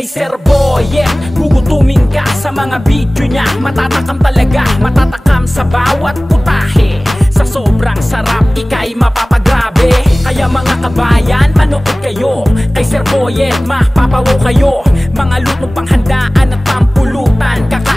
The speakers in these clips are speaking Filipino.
kay Sir Boyet Gugutumin ka sa mga video niya. Matatakam talaga, matatakam sa bawat putahe. Sa sobrang sarap, ikay mapapagrabe. Kaya mga kabayan, manood kayo. Kay Sir Boyet, mapapawaw kayo. Mga lutong panghandaan at pampulutan Kakaibang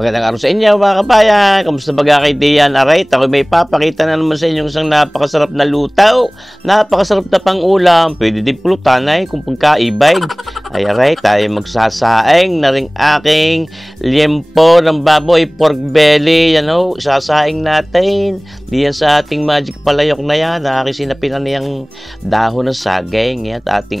Magandang araw sa inyo mga kabayan. Kamusta Dian Aray? Ako may papakita na naman sa inyo isang napakasarap na lutaw. Napakasarap na pang ulam. Pwede din pulutan ay kung pagkaibig. Ay aray, tayo magsasaing na rin aking liempo ng baboy, pork belly. Yan o, sasaing natin. Diyan sa ating magic palayok na yan. Na aking sinapinan niyang dahon ng saging. Yan, ating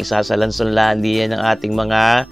isasalansalan diyan ng ating mga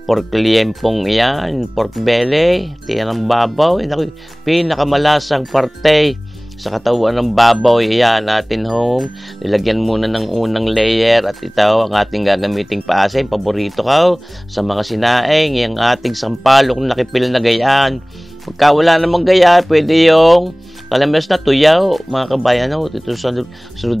pork liempong yan, pork belly, tiyan ng babaw, yan ako, pinakamalasang parte. Sa katawan ng babaw, yan natin hong, nilagyan muna ng unang layer at ito ang ating gagamiting paasa, yung paborito ko sa mga sinaing, yung ating sampalok na nakipil na gayaan. Pagka wala namang gaya, pwede yung kalamas na tuyaw, mga kabayan, ito sunod, sunod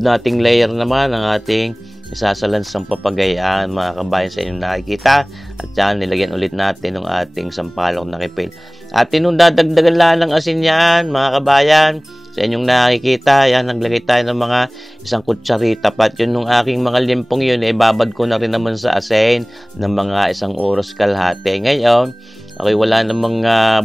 nating layer naman ang ating isasalansang papagayaan mga kabayan sa inyong nakikita. At yan nilagyan ulit natin ng ating sampalok na kipil at nung dadagdagan lang ng asin yan mga kabayan. Sa inyong nakikita yan naglagay tayo ng mga isang kutsarita. Pat yun nung aking mga limpong yun eh babad ko na rin naman sa asin ng mga isang oras kalahati. Ngayon Okay, wala namang uh,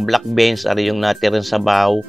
black beans ari yung natirang sabaw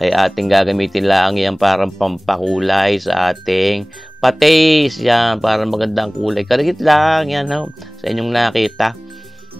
ay ating gagamitin lang yan parang pampakulay sa ating patis. Yan para maganda ang kulay. Karikit lang yan no? sa inyong nakita.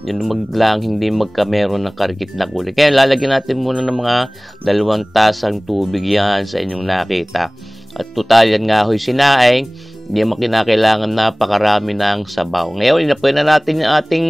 Yun maglang hindi magkameron ng karikit na kulay. Kaya lalagyan natin muna ng mga dalawang tasang tubig yan sa inyong nakita. At total yan nga ho'y sinaing hindi mo kinakailangan napakarami ng sabaw. Ngayon inapoy na natin yung ating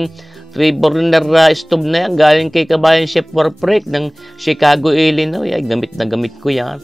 three burner uh, stove na yan galing kay kabayan Chef Warprek ng Chicago, Illinois. Ay, gamit na gamit ko yan.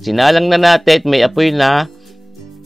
Sinalang na natin, may apoy na.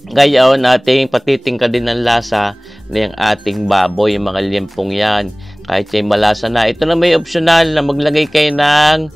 Ngayon, nating patitingka din ng lasa yung ating baboy, yung mga liempong yan. Kahit yung malasa na. Ito na may optional na maglagay kayo ng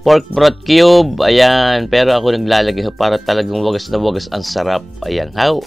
pork broth cube. Ayan. Pero ako naglalagay para talagang wagas na wagas ang sarap. Ayan. How?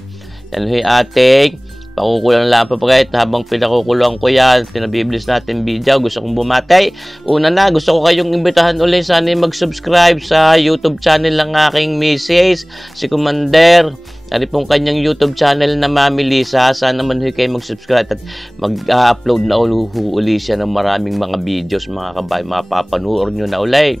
Yan yung ating Pakukulang lang pa pagkait habang pinakukulang ko yan, pinabiblis natin video, gusto kong bumatay. Una na, gusto ko kayong imbitahan ulit sana mag-subscribe sa YouTube channel ng aking misis, si Commander. Ari pong kanyang YouTube channel na Mami Lisa. Sana naman kayo mag-subscribe at mag-upload na uli siya ng maraming mga videos mga kabay. Mapapanood nyo na ulit.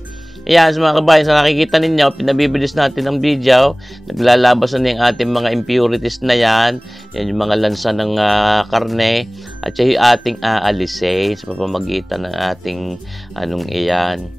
Ayan, sa mga kabayan, sa nakikita ninyo, pinabibilis natin ang video. Naglalabas na yung ating mga impurities na yan. Yan yung mga lansa ng uh, karne. At siya yung ating aalisin sa pamamagitan ng ating anong iyan.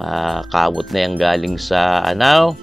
Uh, kawot na yung galing sa ano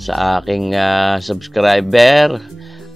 sa aking uh, subscriber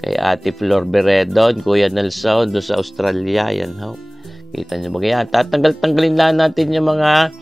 kay Ate Flor Beredon, Kuya Nelson doon sa Australia. Yan ho. Kita nyo mga yan. Tatanggal-tanggalin lang natin yung mga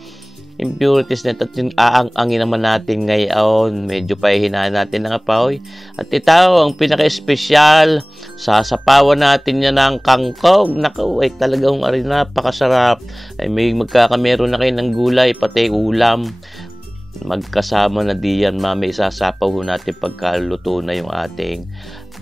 impurities net at yung aang-angin naman natin ngayon. Medyo pahihinaan natin ng apoy. At ito, ang pinaka-espesyal, sasapawan natin niya ng kangkong. Naku, ay talagang ari napakasarap. Ay may magkakameron na kayo ng gulay, pati ulam. Magkasama na diyan, mami, isasapaw natin pagkaluto na yung ating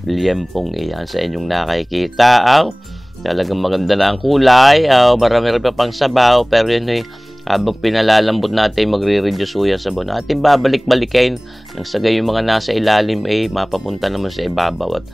liempong iyan sa inyong nakikita. Aw, talagang maganda na ang kulay. Aw, marami rin pa pang sabaw, pero yun ay habang pinalalambot natin magre-reduce yan sa buwan. Ating babalik-balikayin nang sagay yung mga nasa ilalim ay eh, mapapunta naman sa ibabaw at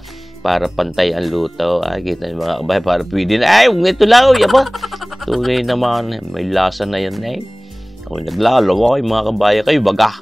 para pantay ang luto. Ay, kita yung mga kabay, para pwede na. Ay, ito lang. Yaba. Tunay naman. May lasa na yan eh. Ako naglalawa kayo mga kabaya kayo. Baga.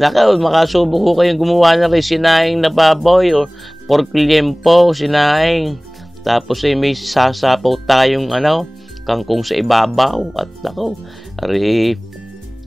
Naka, makasubo ko kayong gumawa na rin sinaing na baboy o pork liempo, sinaing. Tapos ay eh, may sasapaw tayong ano, kangkong sa ibabaw. At ako, Ari,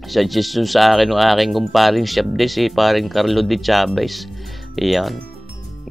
suggestion sa akin ng aking kumparing chef de si paring Carlo de Chavez. Iyan.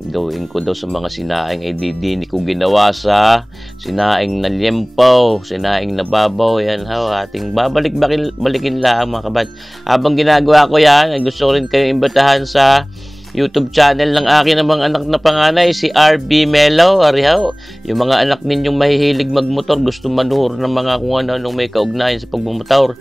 Gawin ko daw sa mga sinaing ay didini ko ginawa sa sinaing na liempo, sinaing na babaw. Yan ha, ating babalik balikin lang mga kabat. Habang ginagawa ko yan, gusto rin kayo imbitahan sa YouTube channel ng akin namang anak na panganay, si RB Melo. Arihaw, yung mga anak ninyong mahihilig magmotor, gusto manuhor ng mga kung ano nung may kaugnayan sa pagmumotor,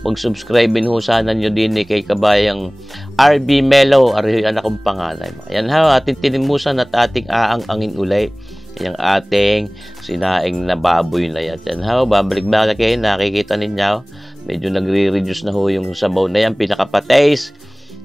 mag-subscribe ho sana nyo din eh, kay kabayang RB Melo. Arihaw, anak kong panganay. Yan ha, ating tinimusan at ating aang-angin ulay. yung ating sinaing na baboy na yan. Yan ho, babalik-balik kayo, nakikita ninyo, medyo nagre-reduce na ho yung sabaw na yan, pinaka-taste.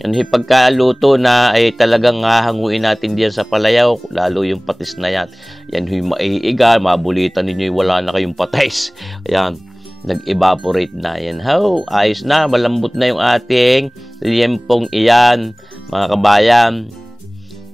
Yan, pagkaluto na ay talagang hahanguin natin diyan sa palayaw, lalo yung patis na yan. Yan yung maiiga, mabulitan ninyo wala na kayong patis. Ayan, nag-evaporate na yan. How? Ayos na, malambot na yung ating liyempong iyan, mga kabayan.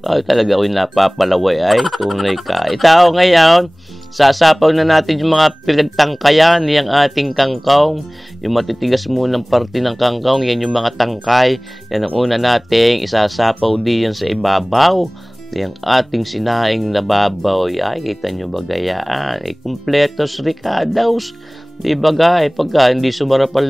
Ay, talaga ako'y napapalaway ay tunay ka. Itaw ngayon, sasapaw na natin yung mga pinagtangkayan yung ating kangkong. Yung matitigas munang parte ng kangkong, yan yung mga tangkay. Yan ang una nating isasapaw diyan sa ibabaw. Yung ating sinaing nababaw. Ay, kita nyo ba gayaan? Ay, kumpletos ricados. Di ba gay? Pagka hindi sumarap ang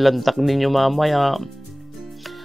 lantak ninyo mamaya,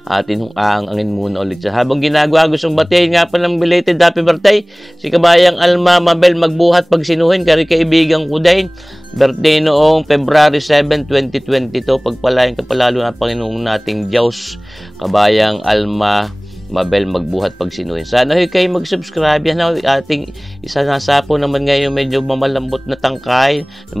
atin hong aangangin muna ulit siya. Habang ginagawa, gustong batiin nga pa ng belated happy birthday. Si kabayang Alma Mabel magbuhat pag sinuhin, kari kaibigan ko din. Birthday noong February 7, 2022. Pagpalayan ka palalo na Panginoon nating Diyos. Kabayang Alma Mabel magbuhat pag sinuhin. Sana hoy kayo mag-subscribe. Yan ating isa na naman ngayon medyo mamalambot na tangkay ng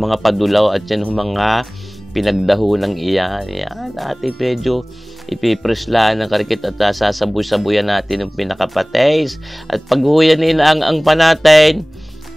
mga padulaw at yan mga pinagdaho ng iyan. Yan, ating medyo ipipreslaan ng karikit at uh, sasabuy-sabuyan natin yung pinakapates. At pag huyan ang ang panatin,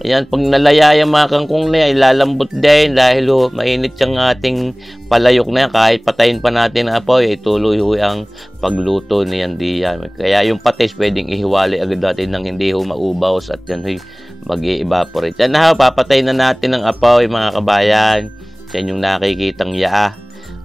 Ayan, pag nalaya yung mga kangkong na yan, ilalambot din dahil oh, mainit yung ating palayok na yan. Kahit patayin pa natin ang apoy, ay tuloy ho ang pagluto niyan diyan. Kaya yung patis pwedeng ihiwali agad natin nang hindi ho maubaws at yan ho mag evaporate Yan na papatay na natin ang apoy mga kabayan. Yan yung nakikitang yaa.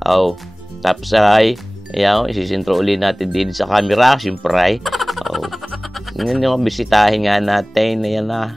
Oh, tapos ay Ayan, isisintro uli natin din sa camera, siyempre. Oh. Yan yung bisitahin nga natin. Ayan na.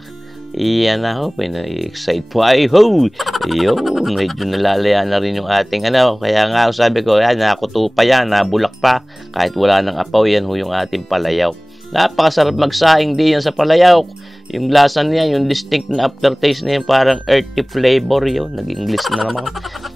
Iyan na ho, pina-excite po ay ho. Ayun, medyo nalalaya na rin yung ating ano. Kaya nga sabi ko, yan, nakuto pa yan, nabulak pa. Kahit wala nang apaw, yan ho yung ating palayaw. Napakasarap magsaing din yan sa palayaw. Yung lasa niya, yung distinct na aftertaste niya, parang earthy flavor yun. Nag-English na naman.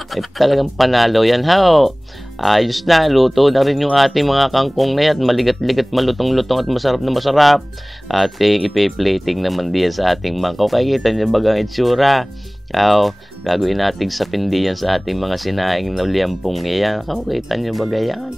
Ay, talagang panalo yan. How? Ayos na, luto na rin yung ating mga kangkong na yan. Maligat-ligat, malutong-lutong at masarap na masarap. Ating ipe-plating naman diyan sa ating mangkaw. Kaya kita niyo bagang itsura. Aw, gagawin natin sa pindiyan sa ating mga sinaing na liyampong yan. Aw, kita niyo ba yan?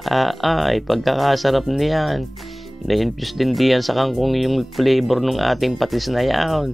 Ah, ay, pagkakasarap niyan. Na-infuse din diyan sa kangkong yung flavor ng ating patis na yan.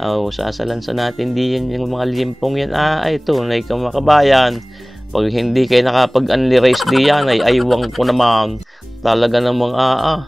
Oh, sasalansa natin diyan yung mga limpong yan. Ah, ito, na ikaw makabayan. Pag hindi kayo nakapag-unli race diyan, ay aywang ko naman. Talaga namang ah, ah.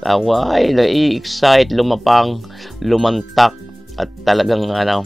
Tawa ay, nai-excite, lumapang, lumantak. At talagang ano,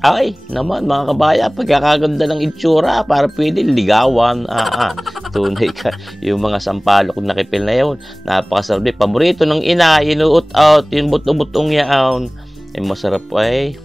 ay, naman mga kabaya, pagkakaganda ng itsura, para pwede ligawan. Ah, ah. Tunay ka. Yung mga sampalok na kipil na yun, napakasarap. Paborito ng ina, inuut out, yung buto-butong yaon ay masarap ay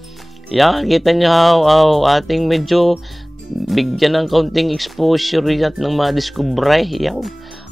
yan kita nyo how, how ating medyo bigyan ng kaunting exposure yan ng mga discovery. Yaw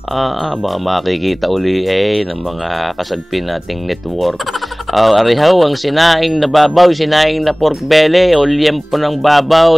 ah, ah, baka makikita uli eh ng mga kasagpin nating network. Uh, arihaw ang sinaing na babaw sinaing na pork belly o liempo ng babaw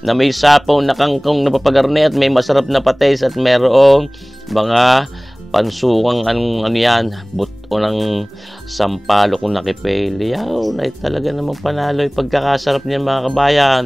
na may sapaw na kangkong na papagarne at may masarap na pates at merong mga pansukang anong ano yan buto ng sampalo kung nakipeli yaw na talaga namang panalo yung pagkakasarap niyan mga kabayan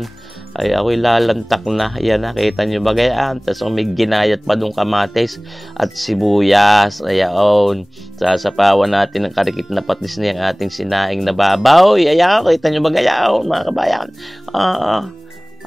ay ako'y lalantak na. Yan nakita nyo ba? Gayaan tapos may ginayat pa dong kamates at sibuyas. Ayaon sasapawan natin ng karikit na patis na yung ating sinaing na babaw ayaw kita nyo ba? Gayaon mga kabayan. Ah,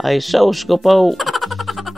ay sauce ko po.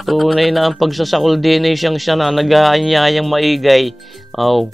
Tunay na ang pagsasakol din ay siyang siya na nag-aanyayang maigay. Oh,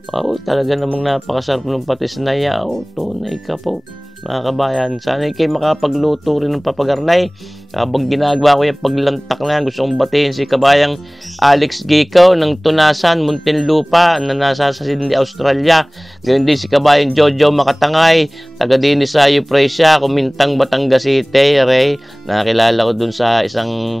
oh, talaga namang napakasarap ng patis na yaw. Tunay ka po mga kabayan. Sana kayo makapagluto rin ng papagarnay. Habang ginagawa ko yung paglantak na yan, gusto kong batiin si kabayang Alex Gikaw ng Tunasan, Muntinlupa na nasa sa Sydney, Australia. Gayun din si kabayang Jojo Makatangay, taga din sa Eupresia, Kumintang Batangas City, Ray. Nakilala ko dun sa isang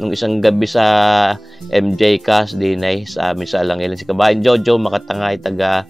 nung isang gabi sa MJ Cas din sa amin sa Alangilan. Si kabayang Jojo Makatangay, taga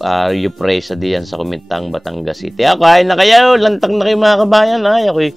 uh, Eupresia diyan sa Kumintang Batangas City. Ako, ay na kayo, lantang na kayo mga kabayan. Ay, ako'y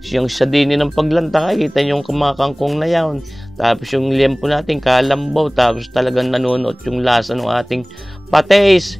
siyang sa dini ng paglanta kita yung kumakangkong na yan tapos yung liempo natin kalambaw tapos talagang nanonood yung lasa ng ating patis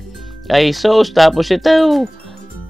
ay sauce tapos ito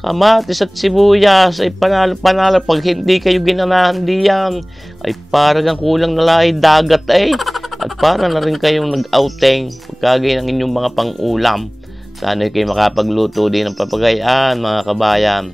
kamatis at sibuyas ay panalo-panalo. Pag hindi kayo ginanahan diyan, ay parang kulang na ay dagat ay. At para na rin kayong nag-outing pagkagay ng inyong mga pang-ulam. Sana kayo makapagluto din ng papagayaan, mga kabayan.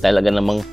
Talaga namang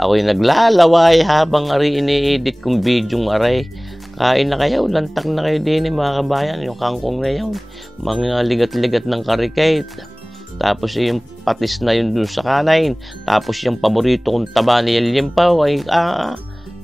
ako'y naglalaway habang ari ini-edit kong video aray. Kain na kayo, lantak na kayo din eh, mga kabayan. Yung kangkong na yun, mga ligat-ligat ng karikate. Tapos yung patis na yun dun sa kanain. Tapos yung paborito kong taba ni Limpaw ay ah,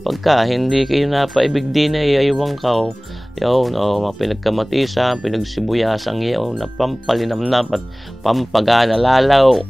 pagka hindi kayo napaibig din ay ayawang ka. Yo, no, mga pinagkamatisan, pinagsibuyasan yaw na pampalinamnap at pampagana lalaw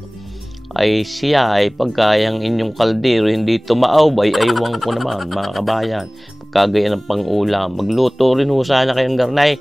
ay siya ay pagkayang inyong kaldero hindi tumaaw ay ayawang ko naman mga kabayan. Pagkagaya ng pangulam magluto rin ho sana kayong garnay.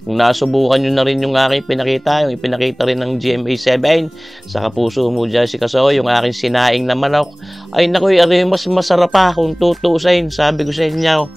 Kung nasubukan nyo na rin yung aking pinakita, yung ipinakita rin ng GMA7 sa kapuso mo Jessica So, yung aking sinaing na manok, ay naku, mas masarap pa kung tutusin. Sabi ko sa inyo,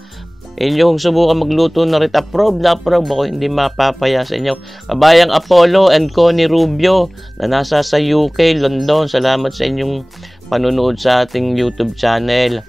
inyong subukan magluto na rin. Approve na approve. Ako hindi mapapaya sa inyo. Kabayang Apollo and Connie Rubio na nasa sa UK, London. Salamat sa inyong panunood sa ating YouTube channel.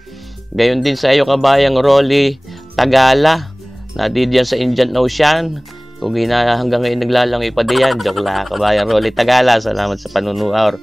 Gayon din sa iyo kabayang Rolly Tagala. Na diyan sa Indian Ocean. Kung gina hanggang ngayon naglalangoy pa diyan joke lang kabayang Rolly Tagala. Salamat sa panunood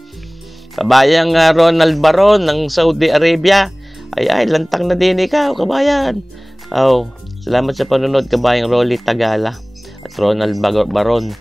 kabayang uh, Ronald Baron ng Saudi Arabia. Ay ay lantang na din ikaw kabayan Oh, salamat sa panonood kabayang Rolly Tagala at Ronald Baron.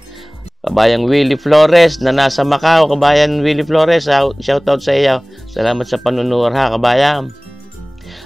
Kabayang Willie Flores na nasa Macau. Kabayan Willie Flores, shout out sa iyo. Salamat sa panonood ha, kabayan.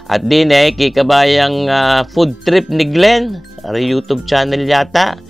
At din eh, kay kabayang uh, food trip ni Glenn. YouTube channel yata.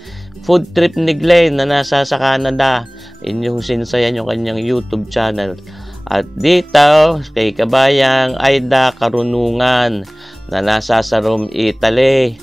Food trip ni Glenn na nasa sa Canada. Inyong sinsayan yung kanyang YouTube channel. At dito, kay kabayang Aida Karunungan na nasa sa Rome, Italy.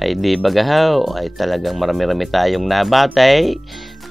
Ay di bagahaw, ay talagang marami-rami tayong nabatay.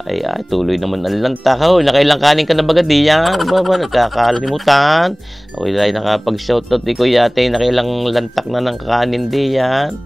Ay, ay tuloy naman ang lantakaw. Nakailang kanin ka na baga di yan? Ba ba, nagkakalimutan. O ilay nakapag-shoutout di ko yate, nakailang lantak na ng kanin di yan.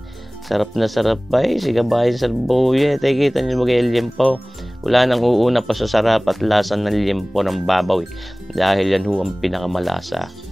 Sarap na sarap ba eh. Siga bahay sa buye. Tay kita niyo mag liempo. Wala nang uuna pa sa sarap at lasa ng liempo ng babaw eh. Dahil yan ho ang pinakamalasa.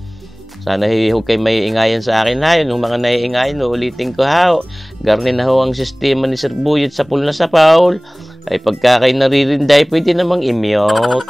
Sana huwag kayo may ingayan sa akin ha. Yung mga naiingayan, ulitin ko ha. Garnin na ho ang sistema ni Sir Buyet sa pool na sa Paul. Ay pagka kayo naririnday, pwede namang i-mute.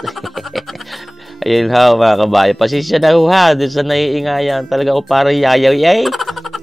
Ayun ha, mga kabayo. Pasisya na ho ha. Doon sa naiingayan. Talaga ko para yayaw yay.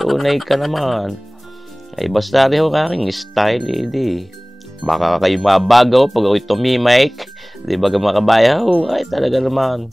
Tunay ka naman. Ay basta rin ho aking style, edi. Baka kayo mabagaw pag ako'y tumimike. Di ba mga kabayo? Ay talaga naman.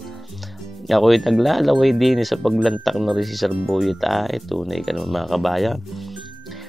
Ako'y naglalaway din sa paglantak na rin si Sir Boyet. Ay, tunay ka naman mga kabayan.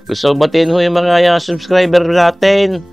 Gusto ko batiin ho yung mga uh, subscriber natin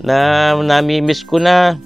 na nami-miss ko na.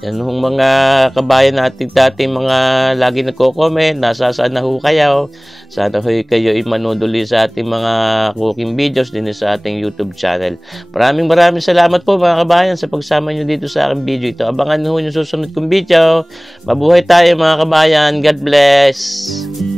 Yan hong mga kabayan natin dati mga lagi nagko-comment, nasa saan na ho kayo. Sana ho kayo imanuduli sa ating mga cooking videos din sa ating YouTube channel. Maraming maraming salamat po mga kabayan sa pagsama nyo dito sa aking video ito. Abangan ho yung susunod kong video. Mabuhay tayo mga kabayan. God bless!